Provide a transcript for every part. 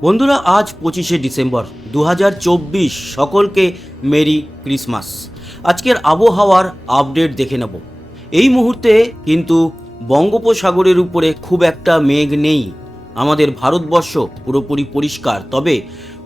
বন্ধুরা, আজ পঁচিশে ডিসেম্বর দু হাজার চব্বিশ। সকলকে মেরি ক্রিসমাস। আজকের আবহাওয়ার আপডেট দেখে নেব। এই মুহূর্তে কিন্তু বঙ্গোপসাগরের উপরে খুব একটা মেঘ নেই। আমাদের ভারতবর্ষ পুরোপুরি পরিষ্কার। তবে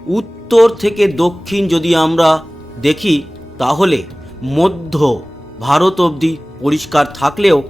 উত্তর থেকে দক্ষিণ যদি আমরা দেখি, তাহলে মধ্য ভারত অবধি পরিষ্কার থাকলেও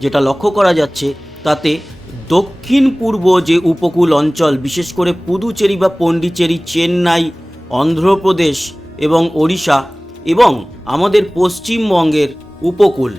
যেটা লক্ষ্য করা যাচ্ছে, তাতে দক্ষিণ পূর্ব যে উপকূল অঞ্চল, বিশেষ করে পুদুচেরি বা পন্ডিচেরি চেন্নাই, অন্ধ্রপ্রদেশ এবং ওড়িশা এবং আমাদের পশ্চিমবঙ্গের উপকূল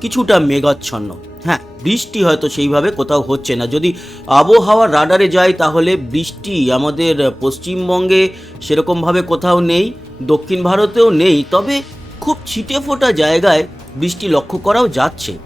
কিছুটা মেঘাচ্ছন্ন। হ্যাঁ বৃষ্টি হয়তো সেইভাবে কোথাও হচ্ছে না। যদি আবহাওয়া রাডারে যায় তাহলে বৃষ্টি আমাদের পশ্চিমবঙ্গে সেরকমভাবে কোথাও নেই, দক্ষিণ ভারতেও নেই, তবে খুব ছিটে ফোটা জায়গায় বৃষ্টি লক্ষ্য করাও যাচ্ছে।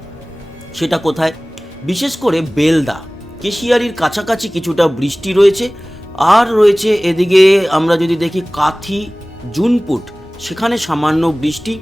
সেটা কোথায়? বিশেষ করে বেলদা। কেশিয়ারির কাছাকাছি কিছুটা বৃষ্টি রয়েছে। আর রয়েছে এদিকে আমরা যদি দেখি কাথি, জুনপুট, সেখানে সামান্য বৃষ্টি।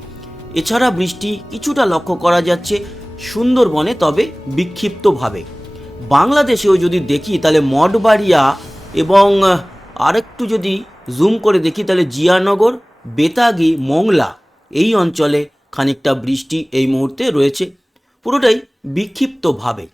এছাড়া বৃষ্টি কিছুটা লক্ষ্য করা যাচ্ছে সুন্দরবনে, তবে বিক্ষিপ্তভাবে। বাংলাদেশেও যদি দেখি, তাহলে মঠবাড়িয়া এবং আরেকটু যদি জুম করে দেখি, তাহলে জিয়ানগর, বেতাগি, মোংলা, এই অঞ্চলে খানিকটা বৃষ্টি এই মুহূর্তে রয়েছে। পুরোটাই বিক্ষিপ্তভাবে।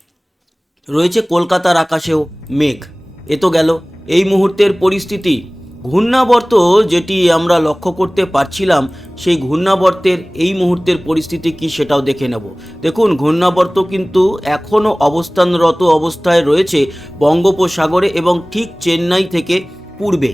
রয়েছে কলকাতার আকাশেও মেঘ। এ তো গেল। এই মুহূর্তের পরিস্থিতি। ঘূর্ণাবর্ত যেটি আমরা লক্ষ্য করতে পারছিলাম, সেই ঘূর্ণাবর্তের এই মুহূর্তের পরিস্থিতি কি সেটাও দেখে নেব। দেখুন, ঘূর্ণাবর্ত কিন্তু এখনও অবস্থানরত অবস্থায় রয়েছে বঙ্গোপসাগরে এবং ঠিক চেন্নাই থেকে পূর্বে।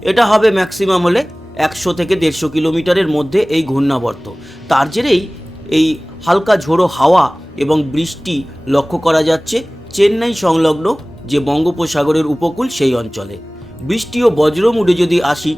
এটা হবে ম্যাক্সিমাম হলে একশো থেকে দেড়শো কিলোমিটারের মধ্যে এই ঘূর্ণাবর্ত। তার জেরেই এই হালকা ঝোড়ো হাওয়া এবং বৃষ্টি লক্ষ্য করা যাচ্ছে চেন্নাই সংলগ্ন যে বঙ্গোপসাগরের উপকূল সেই অঞ্চলে। বৃষ্টি ও বজ্রমুডে যদি আসি,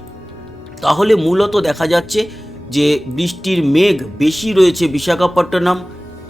তাহলে মূলত দেখা যাচ্ছে যে বৃষ্টির মেঘ বেশি রয়েছে বিশাখাপট্টনম,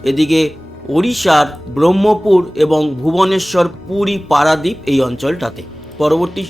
এদিকে ওড়িশার ব্রহ্মপুর এবং ভুবনেশ্বর, পুরী, পারাদ্বীপ এই অঞ্চলটাতে। পরবর্তী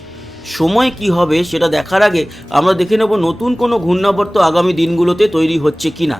সময় কি হবে সেটা দেখার আগে আমরা দেখে নেব নতুন কোনো ঘূর্ণাবর্ত আগামী দিনগুলোতে তৈরি হচ্ছে কি না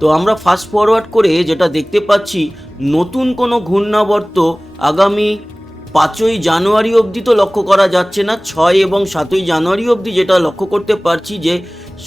তো আমরা ফাস্ট ফরওয়ার্ড করে যেটা দেখতে পাচ্ছি, নতুন কোনো ঘূর্ণাবর্ত আগামী পাঁচই জানুয়ারি অবধি তো লক্ষ্য করা যাচ্ছে না, ছয় এবং সাতই জানুয়ারি অবধি যেটা লক্ষ্য করতে পারছি যে,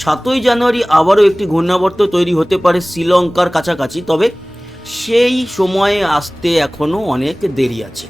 সাতই জানুয়ারি আবারও একটি ঘূর্ণাবর্ত তৈরি হতে পারে শ্রীলঙ্কার কাছাকাছি, তবে সেই সময়ে আসতে এখনও অনেক দেরি আছে।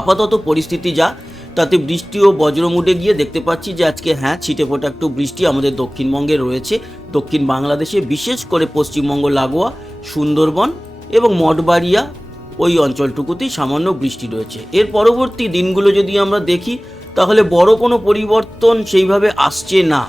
আপাতত পরিস্থিতি যা তাতে বৃষ্টি ও বজ্রমুডে গিয়ে দেখতে পাচ্ছি যে আজকে হ্যাঁ ছিটে ফোটা একটু বৃষ্টি আমাদের দক্ষিণবঙ্গে রয়েছে। দক্ষিণ বাংলাদেশে বিশেষ করে পশ্চিমবঙ্গ, লাগোয়া, সুন্দরবন এবং মঠবাড়িয়া ওই অঞ্চলটুকুতেই সামান্য বৃষ্টি রয়েছে। এর পরবর্তী দিনগুলো যদি আমরা দেখি, তাহলে বড় কোনো পরিবর্তন সেইভাবে আসছে না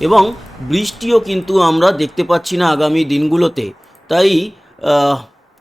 এবং বৃষ্টিও কিন্তু আমরা দেখতে পাচ্ছি না আগামী দিনগুলোতে। তাই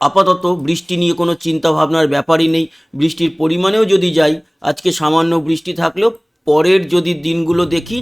আপাতত বৃষ্টি নিয়ে কোনো চিন্তা ভাবনার ব্যাপারই নেই। বৃষ্টির পরিমাণেও যদি যাই, আজকে সামান্য বৃষ্টি থাকলেও পরের যদি দিনগুলো দেখি,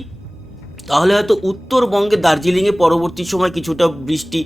তাহলে হয়তো উত্তরবঙ্গে দার্জিলিংয়ে পরবর্তী সময় কিছুটা বৃষ্টি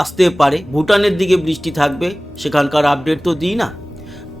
আসতে পারে। ভুটানের দিকে বৃষ্টি থাকবে, সেখানকার আপডেট তো দিই না।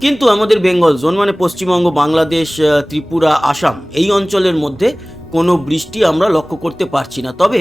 কিন্তু আমাদের বেঙ্গল জোন মানে পশ্চিমবঙ্গ, বাংলাদেশ ত্রিপুরা, আসাম, এই অঞ্চলের মধ্যে কোনো বৃষ্টি আমরা লক্ষ্য করতে পারছি না। তবে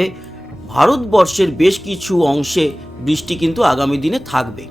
ভারতবর্ষের বেশ কিছু অংশে বৃষ্টি কিন্তু আগামী দিনে থাকবে।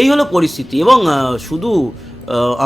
এই হলো পরিস্থিতি এবং শুধু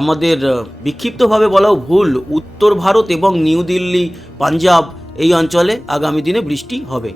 আমাদের বিক্ষিপ্তভাবে বলাও ভুল, উত্তর ভারত এবং নিউ দিল্লি, পাঞ্জাব এই অঞ্চলে আগামী দিনে বৃষ্টি হবে।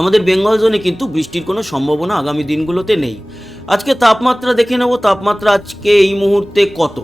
আমাদের বেঙ্গল জোনে কিন্তু বৃষ্টির কোনো সম্ভাবনা আগামী দিনগুলোতে নেই। আজকে তাপমাত্রা দেখে নেব, তাপমাত্রা আজকে এই মুহূর্তে কত?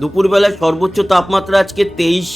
দুপুরবেলায় সর্বোচ্চ তাপমাত্রা আজকে তেইশ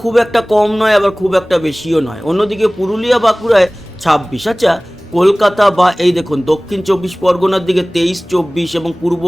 খুব একটা কম নয়, আবার খুব একটা বেশিও নয়। অন্যদিকে পুরুলিয়া, বাঁকুড়ায় ছাব্বিশ। আচ্ছা কলকাতা বা এই দেখুন, দক্ষিণ চব্বিশ পরগনার দিকে তেইশ, চব্বিশ এবং পূর্ব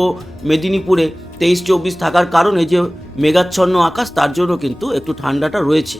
মেদিনীপুরে তেইশ, চব্বিশ থাকার কারণে যে মেঘাচ্ছন্ন আকাশ, তার জন্য কিন্তু একটু ঠান্ডাটা রয়েছে।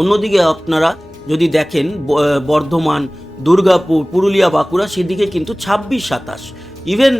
অন্যদিকে আপনারা যদি দেখেন বর্ধমান, দুর্গাপুর, পুরুলিয়া, বাঁকুড়া, সেদিকে কিন্তু ছাব্বিশ, সাতাশ। ইভেন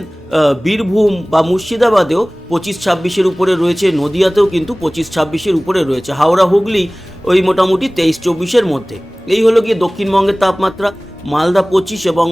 বীরভূম বা মুর্শিদাবাদেও পঁচিশ, ছাব্বিশের উপরে রয়েছে, নদিয়াতেও কিন্তু পঁচিশ, ছাব্বিশের উপরে রয়েছে। হাওড়া, হুগলি ওই মোটামুটি তেইশ, চব্বিশের মধ্যে। এই হলো গিয়ে দক্ষিণবঙ্গের তাপমাত্রা। মালদা পঁচিশ এবং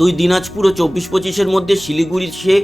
দুই দিনাজপুর ও চব্বিশ পঁচিশের মধ্যে শিলিগুড়ি সে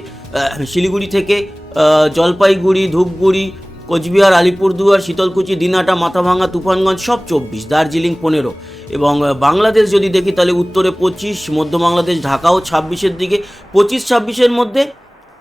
শিলিগুড়ি থেকে জলপাইগুড়ি, ধূপগুড়ি, কোচবিহার, আলিপুরদুয়ার, শীতলকুচি দিনাটা মাথাভাঙা তুফানগঞ্জ সব চব্বিশ, দার্জিলিং পনেরো। এবং বাংলাদেশ যদি দেখি তাহলে উত্তরে পঁচিশ, মধ্য বাংলাদেশ ঢাকাও ছাব্বিশের দিকে। পঁচিশ, ছাব্বিশের মধ্যে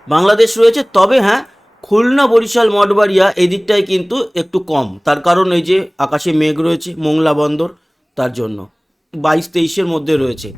বাংলাদেশ রয়েছে। তবে হ্যাঁ খুলনা, বরিশাল, মঠবাড়িয়া এই দিকটায় কিন্তু একটু কম। তার কারণ এই যে আকাশে মেঘ রয়েছে, মোংলা বন্দর, তার জন্য। বাইশ তেইশের মধ্যে রয়েছে।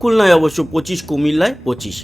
খুলনায় অবশ্য পঁচিশ, কুমিল্লায় পঁচিশ।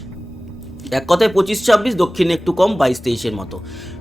এক কথায় পঁচিশ, ছাব্বিশ, দক্ষিণে একটু কম, বাইশ, তেইশের মতো।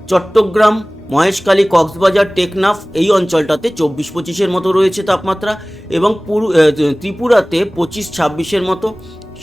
চট্টগ্রাম, মহেশখালী, কক্সবাজার, টেকনাফ এই অঞ্চলটাতে চব্বিশ, পঁচিশের মতো রয়েছে তাপমাত্রা এবং পুরু ত্রিপুরাতে পঁচিশ, ছাব্বিশের মতো।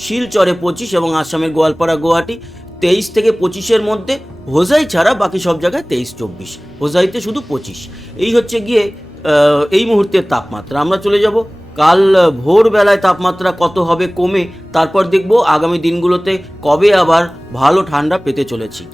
শিলচরে পঁচিশ এবং আসামের গোয়ালপাড়া, গুয়াহাটি তেইশ থেকে পঁচিশের মধ্যে। হোজাই ছাড়া বাকি সব জায়গায় তেইশ, চব্বিশ। হোজাইতে শুধু পঁচিশ। এই হচ্ছে গিয়ে এই মুহূর্তের তাপমাত্রা। আমরা চলে যাব কাল ভোরবেলায় তাপমাত্রা কত হবে কমে, তারপর দেখব আগামী দিনগুলোতে কবে আবার ভালো ঠান্ডা পেতে চলেছি।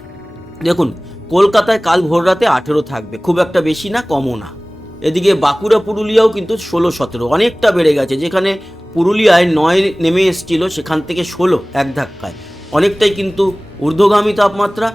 দেখুন, কলকাতায় কাল ভোর রাতে আঠেরো থাকবে, খুব একটা বেশি না, কমও না। এদিকে বাঁকুড়া, পুরুলিয়াও কিন্তু ষোলো, সতেরো, অনেকটা বেড়ে গেছে, যেখানে পুরুলিয়ায় নয় নেমে এসছিল, সেখান থেকে ষোলো এক ধাক্কায়। অনেকটাই কিন্তু ঊর্ধ্বগামী তাপমাত্রা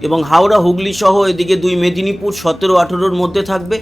এবং হাওড়া, হুগলি সহ এদিকে দুই, মেদিনীপুর সতেরো, আঠেরোর মধ্যে থাকবে।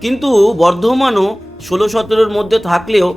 কিন্তু বর্ধমানও ষোলো সতেরোর মধ্যে থাকলেও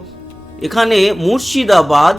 এখানে মুর্শিদাবাদ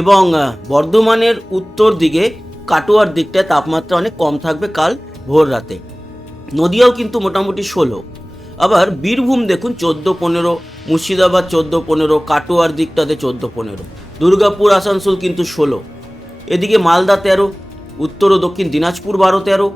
এবং বর্ধমানের উত্তর দিকে কাটোয়ার দিকটায় তাপমাত্রা অনেক কম থাকবে কাল ভোর রাতে। নদিয়াও কিন্তু মোটামুটি ষোলো। আবার বীরভূম দেখুন চোদ্দ পনেরো, মুর্শিদাবাদ চোদ্দ পনেরো, কাটোয়ার দিকটাতে চোদ্দ পনেরো। দুর্গাপুর, আসানসোল কিন্তু ষোলো। এদিকে মালদা তেরো, উত্তর ও দক্ষিণ দিনাজপুর বারো তেরো,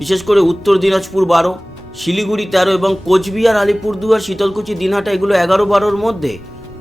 বিশেষ করে উত্তর দিনাজপুর বারো শিলিগুড়ি তেরো এবং কোচবিহার, আলিপুরদুয়ার, শীতলকুচি, দিনহাটা এগুলো এগারো বারোর মধ্যে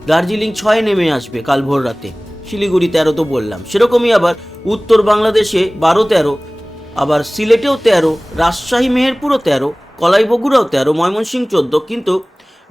দার্জিলিং ছয় নেমে আসবে কাল ভোর রাতে। শিলিগুড়ি তেরো তো বললাম। সেরকমই আবার উত্তর বাংলাদেশে বারো তেরো, আবার সিলেটেও তেরো, রাজশাহী, মেহেরপুরও তেরো কলাই বগুড়াও তেরো, ময়মনসিংহ চোদ্দ, কিন্তু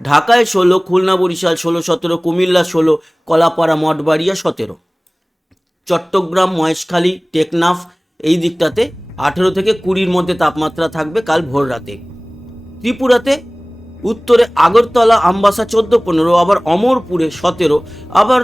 ঢাকায় ষোলো, খুলনা, বরিশাল ষোলো, সতেরো, কুমিল্লা ষোলো, কলাপাড়া, মঠবাড়িয়া সতেরো। চট্টগ্রাম, মহেশখালী, টেকনাফ এই দিকটাতে আঠেরো থেকে কুড়ির মধ্যে তাপমাত্রা থাকবে কাল ভোর রাতে। ত্রিপুরাতে, উত্তরে আগরতলা, আমবাসা চোদ্দ, পনেরো, আবার অমরপুরে সতেরো, আবার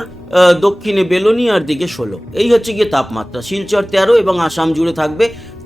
দক্ষিণে বেলোনিয়ার দিকে ষোলো। এই হচ্ছে গিয়ে তাপমাত্রা। শিলচর তেরো এবং আসাম জুড়ে থাকবে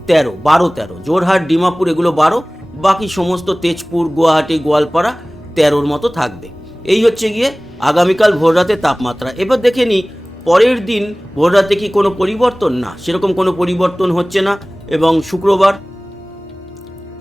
তেরো, বারো, তেরো। জোরহাট ডিমাপুর এগুলো বারো, বাকি সমস্ত তেজপুর, গুয়াহাটি, গোয়ালপাড়া তেরোর মতো থাকবে। এই হচ্ছে গিয়ে আগামীকাল ভোররাতে তাপমাত্রা। এবার দেখে নিই, পরের দিন ভোররাতে কি কোনো পরিবর্তন? না, সেরকম কোনো পরিবর্তন হচ্ছে না এবং শুক্রবার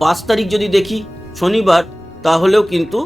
পাঁচ তারিখ যদি দেখি শনিবার, তাহলেও কিন্তু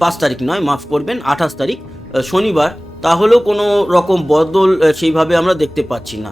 পাঁচ তারিখ নয়, মাফ করবেন, আঠাশ তারিখ শনিবার, তাহলেও কোনো রকম বদল সেইভাবে আমরা দেখতে পাচ্ছি না।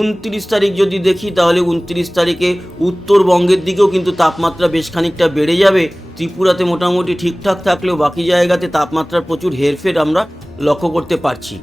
উনত্রিশ তারিখ যদি দেখি, তাহলে উনত্রিশ তারিখে উত্তরবঙ্গের দিকেও কিন্তু তাপমাত্রা বেশ খানিকটা বেড়ে যাবে। ত্রিপুরাতে মোটামুটি ঠিকঠাক থাকলেও বাকি জায়গাতে তাপমাত্রার প্রচুর হেরফের আমরা লক্ষ্য করতে পারছি।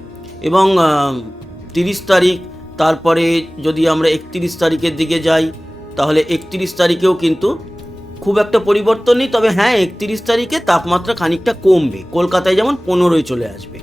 এবং তিরিশ তারিখ, তারপরে যদি আমরা একত্রিশ তারিখের দিকে যাই, তাহলে একত্রিশ তারিখেও কিন্তু খুব একটা পরিবর্তন নেই, তবে হ্যাঁ একত্রিশ তারিখে তাপমাত্রা খানিকটা কমবে। কলকাতায় যেমন পনেরোই চলে আসবে।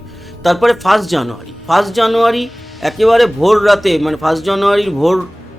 তারপরে ফার্স্ট জানুয়ারি ফার্স্ট জানুয়ারি একেবারে ভোর রাতে মানে ফার্স্ট জানুয়ারির ভোর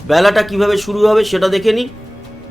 বেলাটা কীভাবে শুরু হবে সেটা দেখে নিই।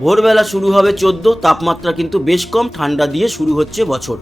ভোরবেলা শুরু হবে চোদ্দ, তাপমাত্রা কিন্তু বেশ কম, ঠান্ডা দিয়ে শুরু হচ্ছে বছর।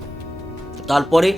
তারপরে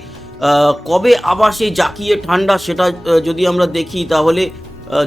কবে আবার সেই জাকিয়ে ঠান্ডা সেটা যদি আমরা দেখি তাহলে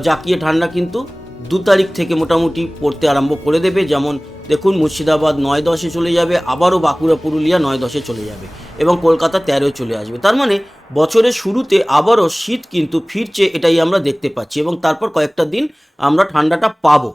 জাকিয়ে ঠান্ডা কিন্তু দু তারিখ থেকে মোটামুটি পড়তে আরম্ভ করে দেবে। যেমন দেখুন, মুর্শিদাবাদ নয় দশে চলে যাবে, আবারও বাঁকুড়া, পুরুলিয়া নয় দশে চলে যাবে এবং কলকাতা তেরোয় চলে আসবে। তার মানে বছরের শুরুতে আবারও শীত কিন্তু ফিরছে, এটাই আমরা দেখতে পাচ্ছি এবং তারপর কয়েকটা দিন আমরা ঠান্ডাটা পাবো।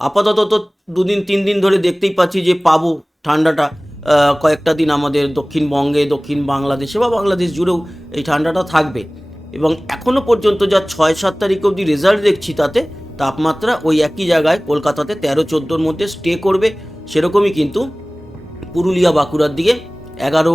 আপাতত তো দুদিন, তিন দিন ধরে দেখতেই পাচ্ছি যে পাবো ঠান্ডাটা। কয়েকটা দিন আমাদের দক্ষিণবঙ্গে, দক্ষিণ বাংলাদেশে বা বাংলাদেশ জুড়েও এই ঠান্ডাটা থাকবে। এবং এখনও পর্যন্ত যা ছয়, সাত তারিখ অবধি রেজাল্ট দেখছি তাতে তাপমাত্রা ওই একই জায়গায় কলকাতাতে তেরো চোদ্দোর মধ্যে স্টে করবে। সেরকমই কিন্তু পুরুলিয়া বাঁকুড়ার দিকে এগারো,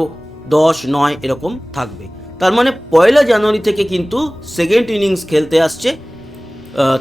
দশ, নয় এরকম থাকবে। তার মানে পয়লা জানুয়ারি থেকে কিন্তু সেকেন্ড ইনিংস খেলতে আসছে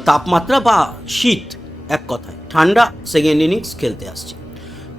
তাপমাত্রা বা শীত এক কথায়। ঠান্ডা সেকেন্ড ইনিংস খেলতে আসছে।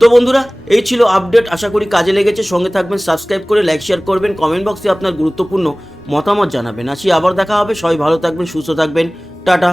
তো বন্ধুরা, এই ছিল আপডেট আশা করি কাজে লেগেছে। সঙ্গে থাকবেন সাবস্ক্রাইব করে লাইক শেয়ার করবেন। কমেন্ট বক্সে আপনার গুরুত্বপূর্ণ মতামত জানাবেন। আসি আবার দেখা হবে। সবাই ভালো থাকবেন, সুস্থ থাকবেন। টাটা।